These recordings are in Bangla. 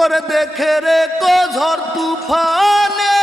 ওরে দেখে রে কো ঝড় তুফানে।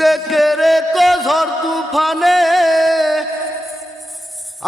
দেখে রে কো ঝড় তুফানে।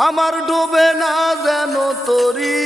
আমার ডুবে না যেন তরি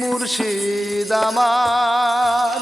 মুর্শিদ আমার।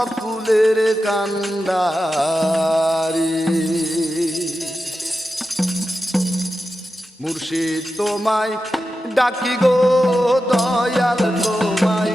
অকুলের কান্দারী মুর্শিদ তোমায় ডাকি গো দয়াল তোমায়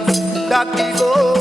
ডাকি গো।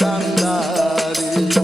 কান্দারি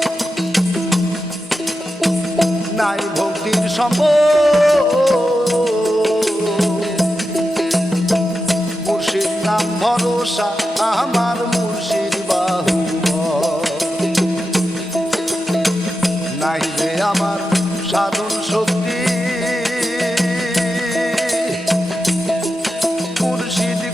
নাই ভক্তির সম্পদ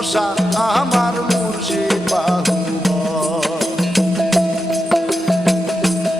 আমার মুর্শিদ বাহু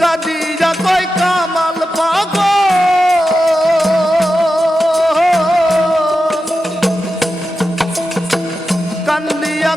কাজিয়া কয় কামাল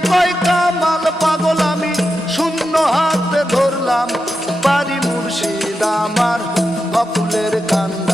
কয় কামাল পাগল, আমি শূন্য ধরলাম আমার কপুলের কান্দা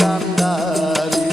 কান্দারি।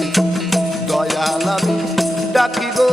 দয়াল আমি ডাকি গো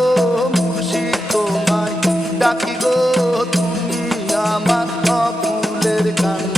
মুর্শিদ তোমায়। ডাকি গো তুমি আমার অকুলের কান্দারি।